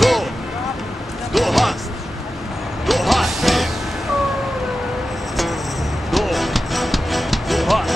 До. До газ. До газ. До. До газ.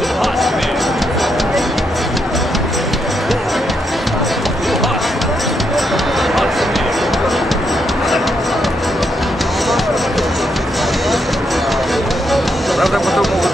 До газ. До. До газ. До газ. Правда, потом могут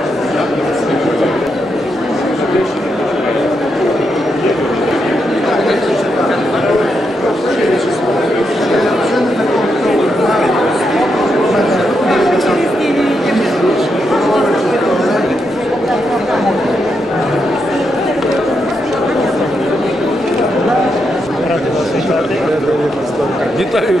Вітаю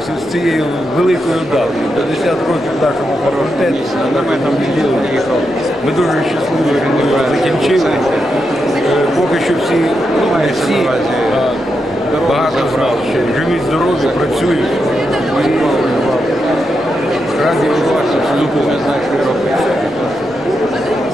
всіх з цією великою датою. 50 років нашому факультету, наметом відділення. Ми дуже щасливі, що ми його закінчили. Е, Поки що всі, ну не всі, а багато з нас ще живі, здорові, працюють. Ми раді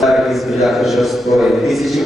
вас біляхи жорсткої, тисячі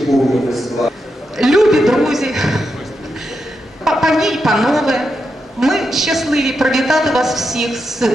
скла. Любі друзі, пані і панове, щасливі привітати вас всіх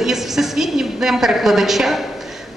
із Всесвітнім днем перекладача.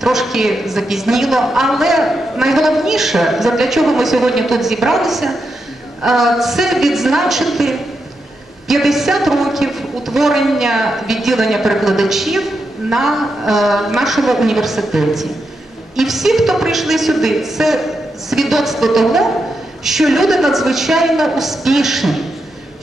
Трошки запізніло, але найголовніше, для чого ми сьогодні тут зібралися, е, це відзначити 50 років утворення відділення перекладачів на е, нашому університеті. І всі, хто прийшли сюди, це свідоцтво того, що люди надзвичайно успішні,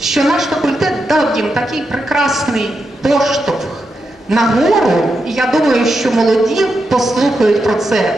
що наш факультет дав їм такий прекрасний поштовх нагору. І я думаю, що молоді послухають про це.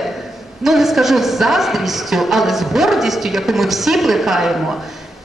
Ну, не скажу з заздрістю, але з гордістю, яку ми всі плекаємо,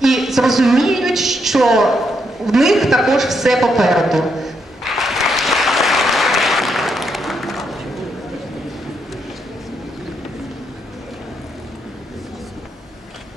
і зрозуміють, що в них також все попереду.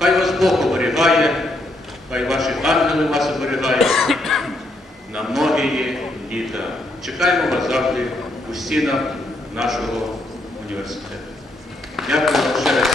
Хай вас Бог оберігає, хай ваші вас оберігають на многії літа. Чекаємо вас завжди у стінах нашого університету. Дякую вам ще раз.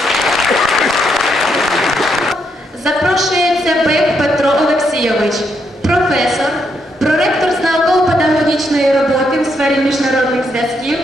Запрошується Бик Петро Олексійович, професор, проректор з науково-педагогічної роботи в сфері міжнародних зв'язків,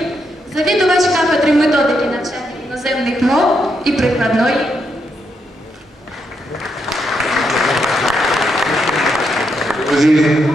завідувач кафедри методики навчання іноземних мов і прикладної. Дорогі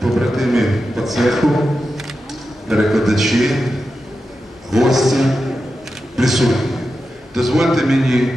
побратими по цеху, перекладачі, гості, присутні. Дозвольте мені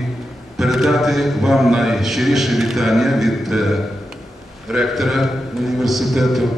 передати вам найщиріше вітання від е, ректора університету,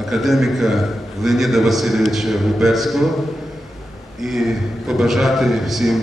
академіка Леоніда Васильовича Губерського і побажати всім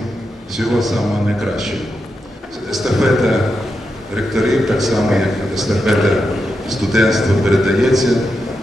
всього самого найкращого. Естафета ректорів, так само як естафета студентства передається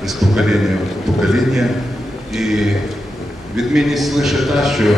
із покоління в покоління. І відмінність лише та, що е,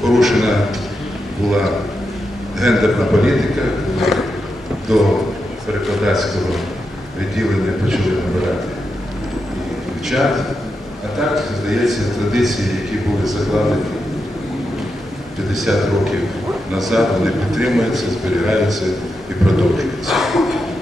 порушена була гендерна політика, коли до перекладацького відділення почали набирати дівчат. А так, здається, традиції, які були закладені 50 років назад, вони підтримуються, зберігаються і продовжуються.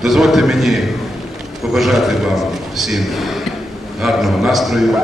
Дозвольте мені побажати вам всім гарного настрою,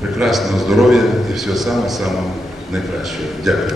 прекрасного здоров'я і всього самого-самого найкращого. Дякую.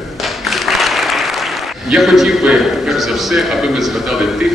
Я хотів би, перш за все, аби ми згадали тих,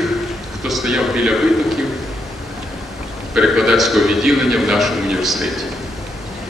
хто стояв біля витоків перекладацького відділення в нашому університеті.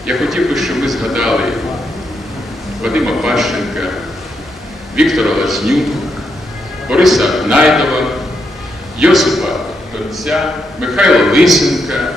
Я хотів би, щоб ми згадали Вадима Пащенка, Віктора Лазнюк, Бориса Найдова, Йосипа Донця, Михайла Лисенка,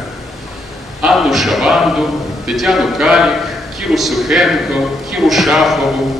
Анну Шаванду, Тетяну Калік, Кіру Сухенко, Кіру Шахову,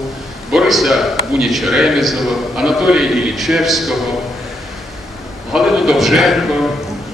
Бориса Буніча Ремізова, Анатолія Ілічевського, Галину Довженко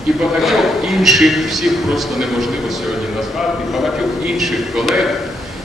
і багатьох інших, всіх просто неможливо сьогодні назвати, багатьох інших колег,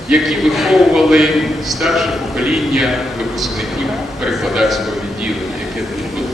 які виховували старше покоління випускників перекладацького відділення, яке тут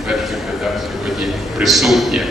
в перших рядах сьогодні присутнє.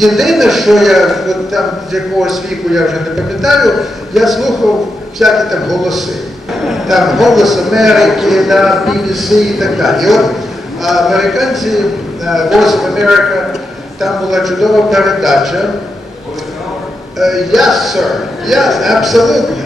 Єдине, що я от там з якогось віку я вже не пам'ятаю, я слухав всякі там голоси. Там голос Америки, на BBC і так далі. І от американці, а, Voice of America, там була чудова передача. Е, Yes, sir. Yes, абсолютно.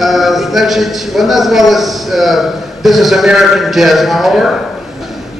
Е, Значить, вона звалась е, This is American Jazz Hour.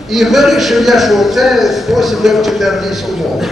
І вирішив я, що це спосіб вивчити англійську мову.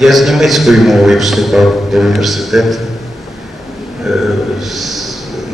Я з німецькою мовою вступав до університету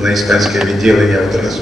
на іспанське відділення одразу.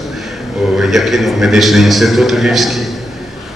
Я кинув медичний інститут Львівський,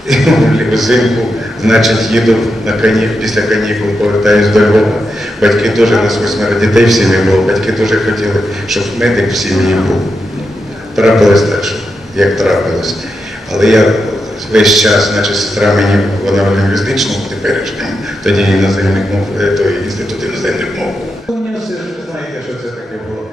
взимку, значить, їду на кані, після канікул, повертаюсь до Львова. Батьки у нас восьмеро дітей в сім'ї було, батьки дуже хотіли, щоб медик в сім'ї був. Трапилось так, що як трапилось. Але я весь час, значить, сестра мені, вона в лінгвістичному теперішньому, тоді іноземних мов, е, той інститут іноземних мов. Знаєте, що це таке було.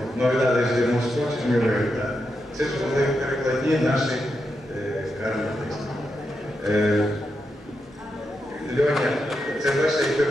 Скотч, ми виглядали. Це ж були перекладні наші е, карми текстів. Е, Льоня, це перше, якби пані Паріон тут була, вона б не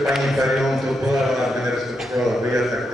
розпочувала, бо я так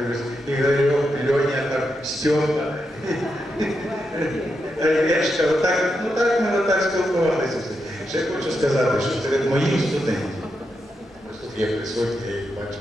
і говорю, Льоня там Стьопа. Решта, отак, ну так ми отак спілкувалися. Ще хочу сказати, що серед моїх студентів, ось тут є присутні, я їх бачу,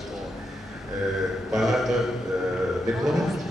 е, багато е, дипломатів.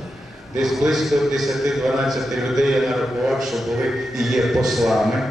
Десь близько 10-12 людей я нарахував, що були і є послами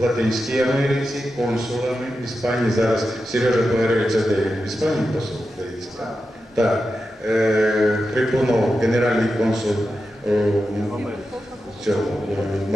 Латинській Америці, консулами в Іспанії. Зараз Сережа говорив, це де він в Іспанії посол. Так. Е, Хрипунов, генеральний консул о, в в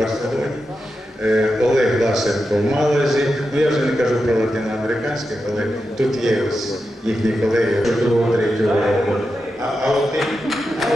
Е, Олег Ласенко в Малазі. Ну я вже не кажу про латиноамериканських, але тут є ось їхні колеги другого, третього. А, от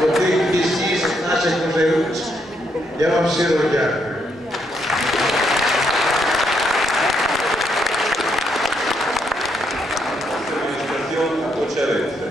от тих наших вже Я вам щиро дякую. очередце.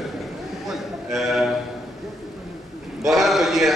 Е, Багато є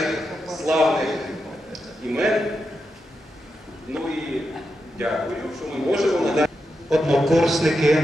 славних імен. Ну і дякую, що ми можемо надати. однокурсники,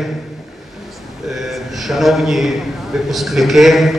е, шановні випускники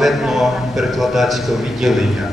нашого славетного перекладацького відділення.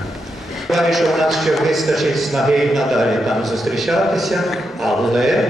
Знаю, що в нас ще вистачить снаги і надалі там зустрічатися, але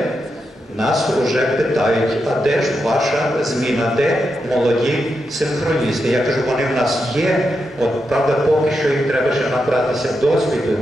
нас вже питають, а де ж ваша зміна, де молоді синхроністи? Я кажу, вони в нас є, от правда, поки що їм треба ще набратися досвіду.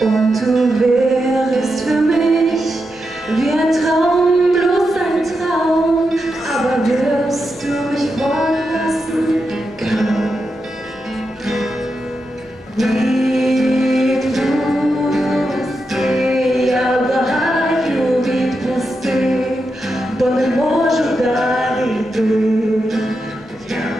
Und du wärst für mich wie ein Traum, bloß ein Traum. Aber wirst du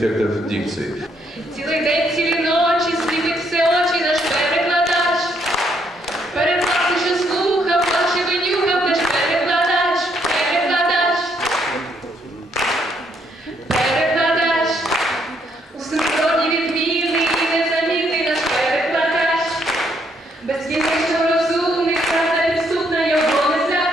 дефектов дикции. Цілий день, цілі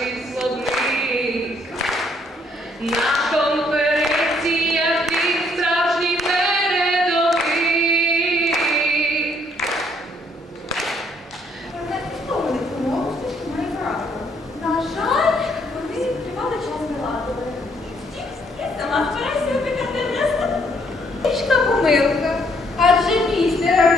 She so bleeds. Not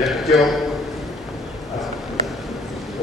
Я хотел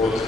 от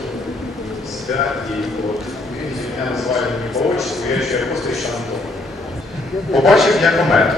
себя и от видите, меня назвали не по отчеству, я ще ще Антон. Побачив я комету,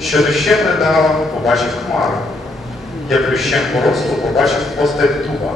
що дощем не дала, побачив хмару. Я плющем по росту побачив постать дуба,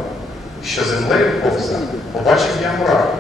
що землею повза, побачив я мураку,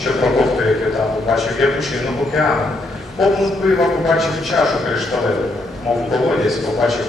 що проковтує кита, побачив я пучину океану. Повну пива побачив чашу кришталеву, мов колодязь побачив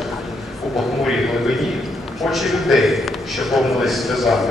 у похмурій глибині очі людей, що повнились сльозами.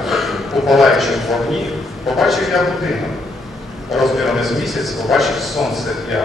У палаючому вогні побачив я будинок. Розміром із місяць побачив сонце я.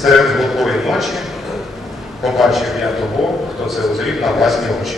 Серед глухої ночі побачив я того, хто це узрів на власні очі.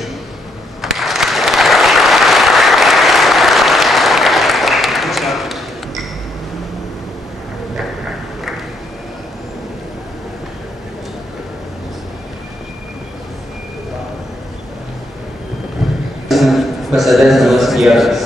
Precedentes de las tierras.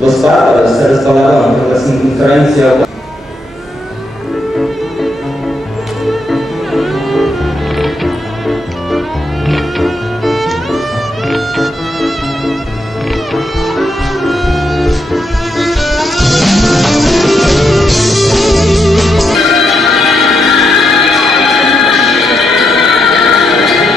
Los bárbaros se resbalaron por las influencias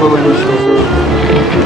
было ничего.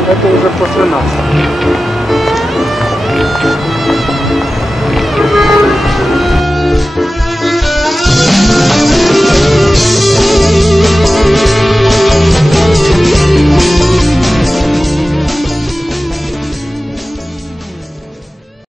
Это уже после нас.